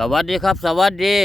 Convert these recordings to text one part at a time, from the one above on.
สวัสดีครับ สวัสดี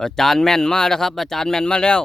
อาจารย์แม่นมาแล้วครับ อาจารย์แม่นมาแล้ว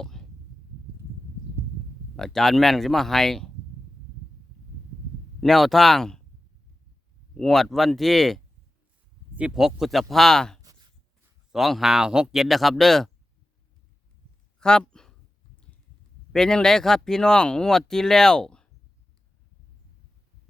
อาจารย์แม่นสิมาให้แนวทางงวดวันที่สิบหกพฤษภาสองหาหกเจ็ดนะครับ เด้อครับ เป็นยังไงครับ พี่น้องงวดที่แล้ว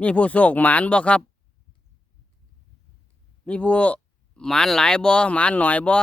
มีผู้โศกหมานบ่ครับ มีผู้ หมานหลายบ่หมานหน่อยบ่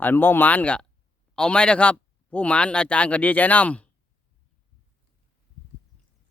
อันบ่หมานก็เอาไหมนะครับ ผู้หมานอาจารย์ก็ดีใจนำ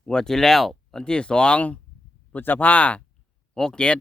งวดที่แล้ว วันที่สองพฤษภาหกเจ็ด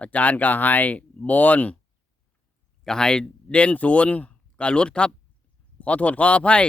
อาจารย์ก็ให้บนก็ให้เด่นศูนย์ก็ลุดครับ ขอโทษขออภัย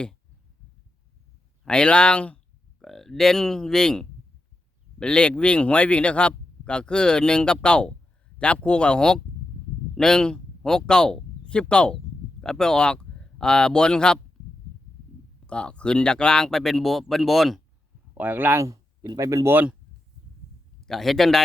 ให้ล่างเด่นวิ่งเป็นเลขวิ่งหวยวิ่งนะครับ ก็คือหนึ่งกับเก้าจับคู่กับหกหนึ่งหกเก้าสิบเก้าก็ไปออกอบนครับ ก็ขึ้นจากล่างไปเป็นบนเป็นบนออกจากล่างขึ้นไปเป็นบนก็เห็นจังใด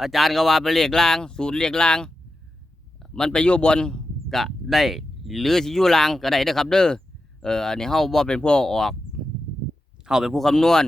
อาจารย์ก็ว่าเป็นเลขล่าง สูตรเลขล่าง มันไปอยู่บนก็ได้ หรือสิอยู่ล่างก็ได้นะครับ เด้อเอออันนี้เฮาบ่เป็นผู้ออกเฮาเป็นผู้คำนวณ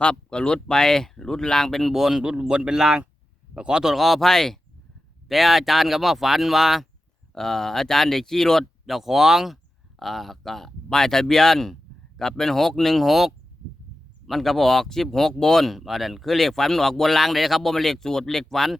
ครับก็รุดไปรุดล่างเป็นบนรุดบนเป็นล่างก็ขอโทษขออภัยแต่อาจารย์ก็มาฝันว่าเอ่ออาจารย์ได้ขี่รถเจ้าของอ่าก็ป้ายทะเบียนก็เป็นหกหนึ่งหกมันก็บอกสิบหกบนว่าดันคือเลขฝันมันออกบนล่างเลยครับบ่เป็นเลขสูตรเลขฝัน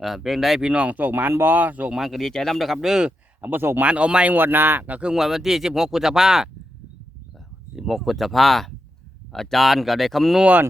เออเป็นได้พี่น้องโศกหมานบ่โศกหมานก็ดีใจน้ำเด้อครับเด้อถ้าบ่โศกหมานเอาไม้งวดนาก็คืองวดวันที่สิบหกพฤษภาสิบหกพฤษภา อาจารย์ก็ได้คำนวณ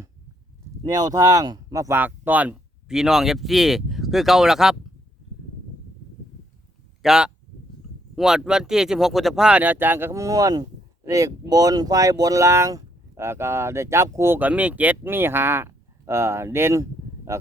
แนวทางมาฝากตอนพี่น้องเอฟซีคือเก่าล้วครับ จะงวดวันที่ 16พฤษภาเนี่ยอาจารย์ก็คำนวณเลขบนไฟบนลางก็ได้จับคู่กับมีเจ็ดมีหาเอ่อเด่น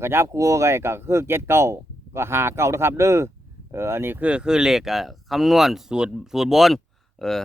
ก็จับคู่กันก็คือเจ็ดเก้าก็หาเก้านะครับเด้ออันนี้คือคือเลขคำนวณสูตรสูตรบน เออ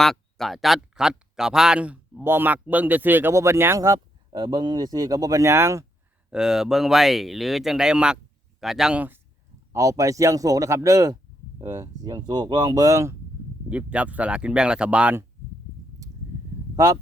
มัก กะจัดคัดกะพานบ่มักเบิ่งจะซื้อกับบ่เป็นยังครับเออเบิ่งจะซื้อกับบ่เป็นยังเออเบิ่งไว้หรือจังใดมักกะจังเอาไปเสี่ยงโชคนะครับ เด้อเออเสี่ยงโชคลองเบิ่งยิบจับสลากกินแบ่งรัฐบาล ครับ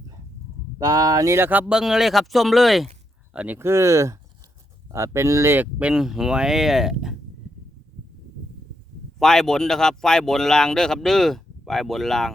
กานี่แหละครับเบิ่งเลยครับชมเลย อันนี้คืออ่าเป็นเลขเป็นหวยไฟบนนะครับ ไฟบนรางเด้อครับเด้อไว้บนราง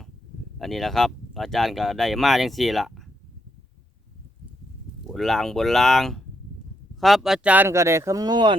อันนี้นะครับ อาจารย์ก็ได้มาจังสี่ละบนรางบนราง ครับอาจารย์ก็ได้คำนวณ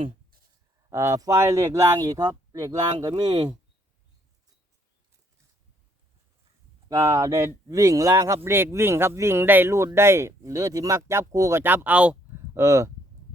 ไฟเหลขรางอีกครับเหลขรางก็มีก็ได้วิ่งรางครับเลขวิ่งครับวิ่งได้รูดได้ หรือที่มักจับคู่ก็จับเอา เออ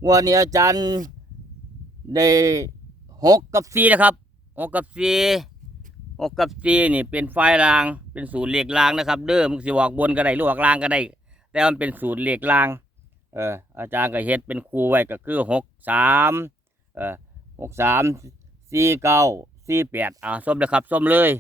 วันนี้อาจารย์ได้หกกับสี่นะครับหกกับสี่ หกกับสี่นี่เป็นไฟราง เป็นสูตรเหล็กรางนะครับ เด้อมันสิออกบนก็ได้หรือออกล่างก็ได้ แต่มันเป็นสูตรเหล็กราง เอออาจารย์ก็เฮ็ดเป็นครูไว้ก็คือหกสามเออหกสามสี่เก้าสี่แปดอ่าส้มเลยครับส้มเลย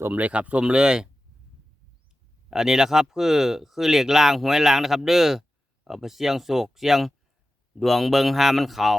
ส้มเลยครับส้มเลย อันนี้แหละครับคือคือเหล็กรางหวยรางนะครับ เด้อเอาไปเสียงโศกเสียงดวงเบิงหามันเข่า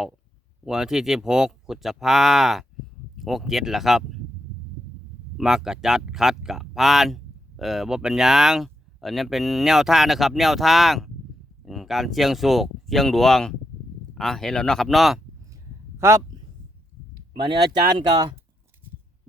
วันที่สิบหกพฤษภา หกเจ็ดแหละครับ มักกะจัดคัดกะพาน เออบ่เป็นยังอันนี้เป็นแนวทางนะครับ แนวทาง การเชียงโศกเชียงดวงอะเห็นแล้วเนาะครับเนาะครับวันนี้อาจารย์ก็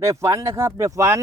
ได้ฝันนะครับ ได้ฝัน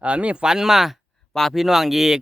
เอ่ามีฝันมาฝากพี่น้องอีก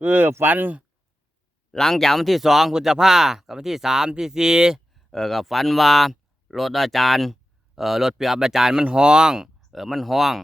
คือฝัน หลังจากวันที่สองพฤษภากับวันที่สามที่สี่เออกับฝันว่ารถอาจารย์ เออรถเปียบอาจารย์มันห้องเออมันห้อง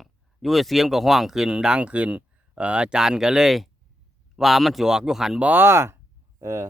อยู่เสียงก็ห้องขึ้นดังขึ้นเอออาจารย์ก็เลย ว่ามันสิออกอยู่หันบ่เออ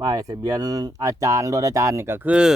ป้ายทะเบียนอาจารย์รถอาจารย์นี่ก็คือ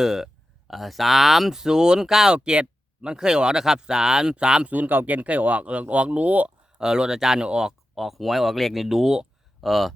สามศูนย์เก้าเจ็ดมันเคยออกนะครับสามสามศูนย์เก้าเจ็ดเคยออกเออออกดูเออรถอาจารย์ออกออกหวยออกเลขนี่ดูเออ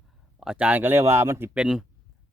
อาจารย์ก็เลยว่ามันสิเป็น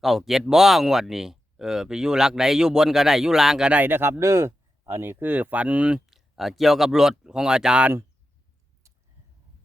เก้าเจ็ดบ่งวดนี่เออไปอยู่หลักใดอยู่บนก็ได้อยู่ล่างก็ได้นะครับเด้อ อันนี้คือฝันเกี่ยวกับรถของอาจารย์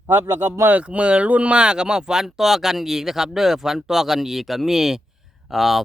ครับแล้วก็เมื่อเมื่อรุ่นมากก็มาฝันต่อกันอีกนะครับ เด้อฝันต่อกันอีกก็มี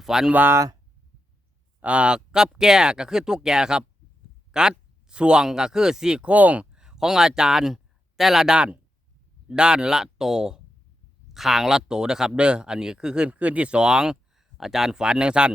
ฝันว่ากับแก่ก็คือตุ๊กแกครับ กัดสวงก็คือสี่โครงของอาจารย์แต่ละด้านด้านละโตขางละโตนะครับ เด้ออันนี้คือขึ้นขึ้นที่สองอาจารย์ฝันทั้งสั้น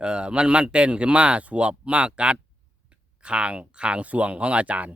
เออมันมันเต้นขึ้นมาสวบมากัด ขางขางสวงของอาจารย์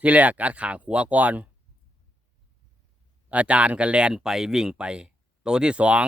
ที่แรกกัดขางขัวก่อน อาจารย์ก็แลนไปวิ่งไปโตวที่สอง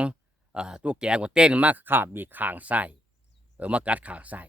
อตัวแก่ก็เต้นมาคาบบีกขางไส้เออมากัดขางไส้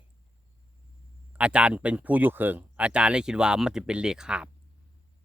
อาจารย์เป็นผู้ยุเคิงอาจารย์เลยคิดว่ามันจะเป็นเลขหาบ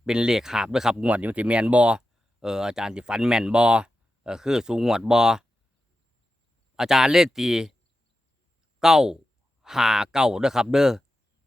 เป็นเลขหาบด้วยครับงวดนี้มันจะแมนบอเอออาจารย์จะฝันแมนบอเออคือสูงงวดบออาจารย์เล่ตีเก้า หาเก้าด้วยครับ เด้อ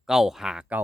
เก้าหาเก้า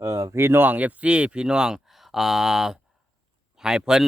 เออพี่น้องเอฟซีพี่น้องอ่าให้เพิ่น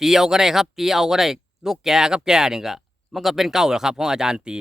ตีเอาก็ได้ครับ ตีเอาก็ได้ลูกแกกับแกนี่ก็มันก็เป็นเก้าแหละครับของอาจารย์ตี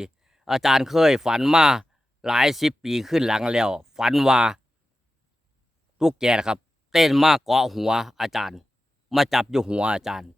อาจารย์เคยฝันมาหลายสิบปีขึ้นหลังแล้ว ฝันว่าลูกแกนะครับ เต้นมากเกาะหัวอาจารย์ มาจับอยู่หัวอาจารย์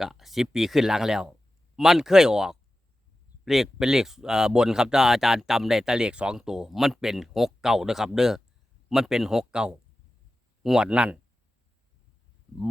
ก็สิบปีขึ้นหลังแล้ว มันเคยออก เลขเป็นเลขเอ่อบนครับถ้าอาจารย์จำได้แต่เลขสองตัว มันเป็นหกเก้าด้วยครับ เด้อมันเป็นหกเก้างวดนั่น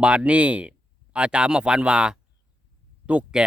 บาดนี้อาจารย์มาฝันว่าตุ๊กแก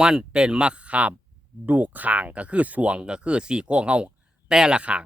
มันเต้นมาคาบดูขางก็คือสวงก็คือสี่โค้งเฮาแต่ละขาง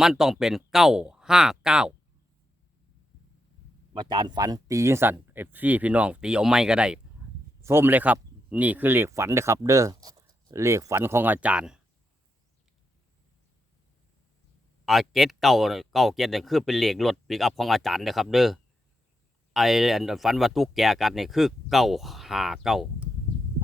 มันต้องเป็นเก้าห้าเก้าอาจารย์ฝันตีจังสันเอฟซีพี่น้องตีเอาไม่ก็ได้ส้มเลยครับ นี่คือเลขฝันนะครับ เด้อ เลขฝันของอาจารย์อาเกตเก้าเก้าเกตเนี่ยคือเป็นเลขรถปิกอัพของอาจารย์นะครับ เด้อไอฝันว่าตุ๊กแกกัดเนี่ยคือเก้าหาเก้า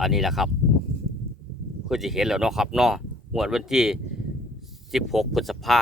อันนี้แหละครับคือจะเห็นแล้วเนาะครับเนาะงวดวันที่สิบหกพฤษภา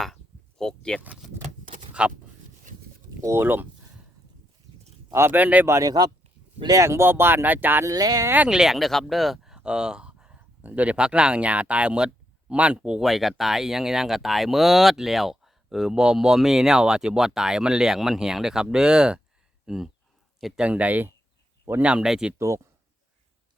หกเจ็ดครับ โอ้ลมเอาเป็นได้บ่านี่ครับแรงบ่บ้านอาจารย์แรงแรงเด้อครับ เด้อเออ โดยที่พักล่างหญ้าตายหมดมันปลูกไว้ก็ตายอีหยังอีหยังก็ตายหมดแล้วเออบ่บ่มีแนวว่าสิบ่ตายมันแรงมันแหงเด้อครับ เด้ออืมเฮ็ดจังใดฝนยามใดสิตก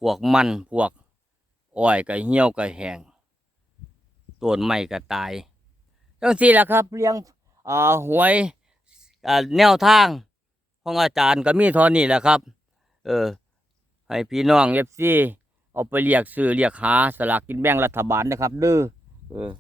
พวกมันพวกอ้อยก็เหี่ยวก็แหงต้นไม้ก็ตายจังซี่ล่ะครับเลี้ยงอ่าหวยอ่าแนวทางของอาจารย์ก็มีเท่านี้แหละครับ เออ ให้พี่น้องเอฟซี เอาไปเรียกซื้อเรียกหาสลากกินแบ่งรัฐบาลนะครับ เด้อเออ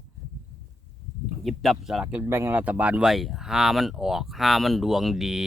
หยิบจับสลากกินแบ่งรัฐบาลไว้หามันออกหามันดวงดี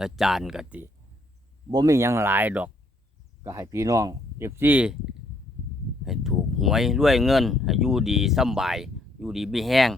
อาจารย์กติบ่มียังหลายดอก ก็ให้พี่น้องเอฟซีให้ถูกหวยรวยเงินให้อยู่ดีสบายอยู่ดีไม่แห้ง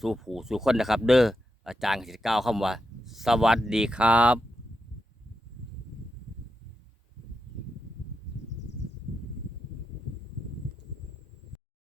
สู่ผู้สู่คนนะครับ เด้ออาจารย์ก็สิกล่าวคำว่า สวัสดีครับ